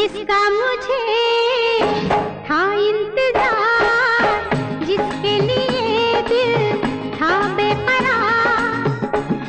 जिसका मुझे था इंतज़ार, जिसके लिए दिल था बेकरार।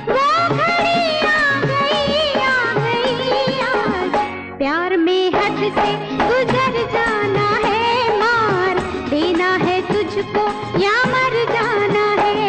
वो घड़ी आ गई आ गई आज। प्यार में हद से गुजर जाना है मार। देना है तुझको या मर जाना है।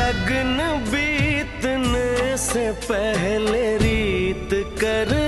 लगन बीतने से पहले रीत कर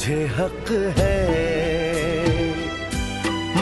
मुझे हक है।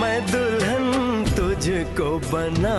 मैं दुल्हन तुझको बना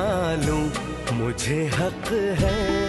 लूँ। मुझे हक है।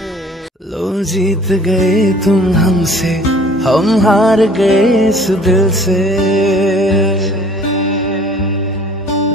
लो, जीत गए तुम हमसे, हम हार गए इस दिल से।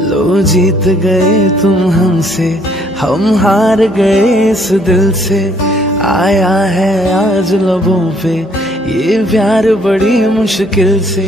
लो, जीत गए तुम हमसे, हम हार गए इस दिल से। आया है आज लबों पे ये प्यार बड़ी मुश्किल से,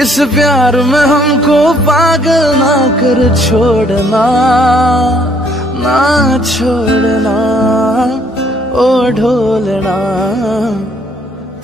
इस प्यार में हमको पागल ना कर छोड़ना, ना छोड़ना ओ ढोलना।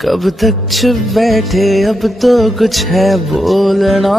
कब तक चुप बैठे, अब तो कुछ है बोलना।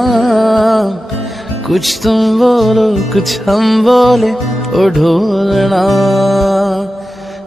कुछ तुम बोलो, कुछ हम बोले, ओ ढोलना।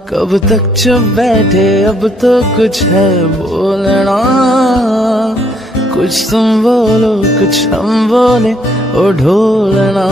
कब तक चुप बैठे अब तो कुछ है बोलना। कुछ तुम बोलो कुछ हम बोले ओ ढोलना।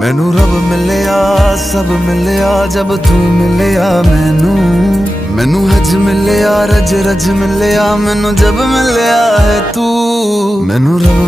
मैनू रब मिलया सब मिलया जब तू मिलया मैनू। मैनू हज मिलया रज रज मिलया मैनू जब मिलया है तू। मैनू रब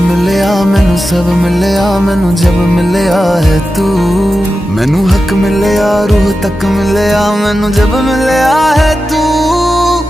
ਮੈਨੂੰ ਸਭ ਮਿਲਿਆ, ਮੈਨੂੰ ਜਬ ਮਿਲਿਆ ਹੈ ਤੂੰ। ਮੈਨੂੰ ਹੱਕ ਮਿਲਿਆ, ਰੂਹ ਤੱਕ ਮਿਲਿਆ, ਮੈਨੂੰ ਜਬ ਮਿਲਿਆ ਹੈ ਤੂੰ।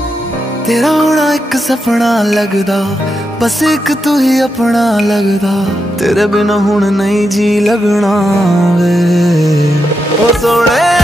ਤੇਰਾ ਹੋਣਾ ਇੱਕ ਸੁਪਨਾ ਲੱਗਦਾ, ਬਸ ਇੱਕ ਤੂੰ ਹੀ ਆਪਣਾ ਲੱਗਦਾ। ਤੇਰੇ ਬਿਨਾ ਹੁਣ ਨਹੀਂ ਜੀ ਲੱਗਣਾ ਵੇ। ਓ ਸੋਹਣਿਆ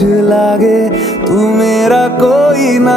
कुछ लागे, तू मेरा कोई ना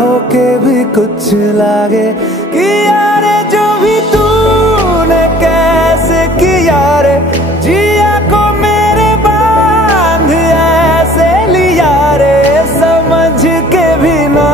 होके भी कुछ लागे। कि यारे, जो भी तूने कैसे किया रे, जिया को मेरे बाँध ऐसे लिया रे। समझ के भी ना,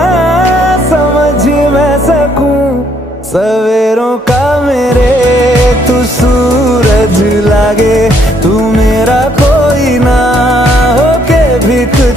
समझ मैं सकूँ, सवेरों का मेरे तू सूरज लागे। तू मेरा कोई ना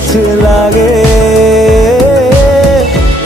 कुछ लागे।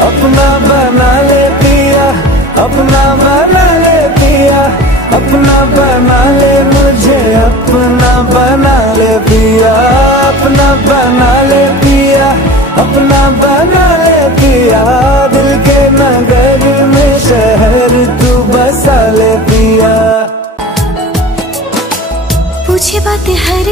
अपना बना ले पिया, अपना बना ले पिया, अपना बना ले मुझे, अपना बना ले पिया, अपना बना ले पिया, अपना बना ले पिया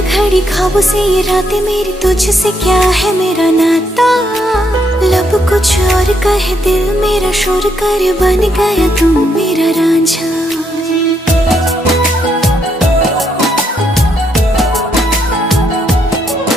घड़ी ख्वाबों से ये रातें मेरी तुझसे क्या है मेरा नाता? लब कुछ और कहे दिल मेरा शोर कर बन गया तू मेरा रांझा।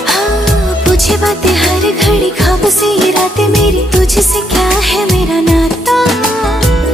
हाँ, बातें हर घड़ी खाबों से ये रातें मेरी तुझसे क्या है मेरा नाता?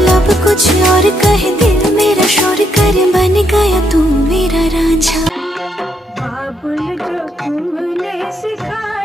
लब कुछ और कहे दिल मेरा शोर कर बन गया तू मेरा रांझा। जो तुमने सिखाया।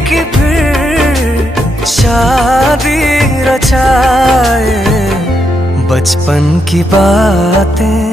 की फिर शादी रचाए। बचपन की बातें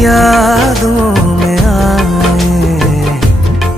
यादों में आए।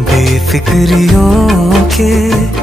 बेफिक्रियों के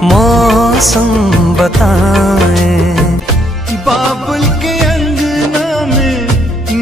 मौसम बताए। बाबुल के अंगना में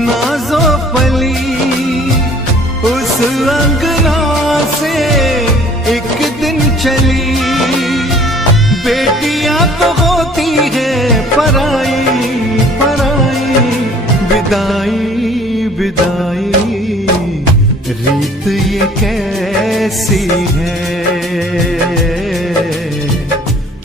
नाजो पली। उस अंगना से एक दिन चली। कैसी है।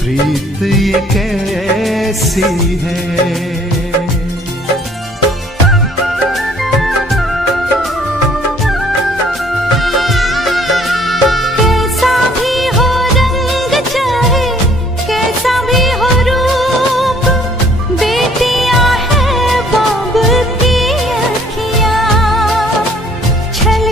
प्रीत ये कैसी है?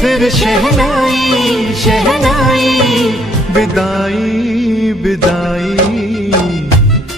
फिर शहनाई शहनाई। विदाई विदाई।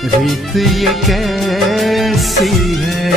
रीत ये कैसी है?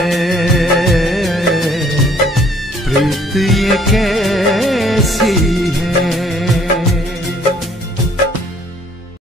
प्रीत ये कैसी है?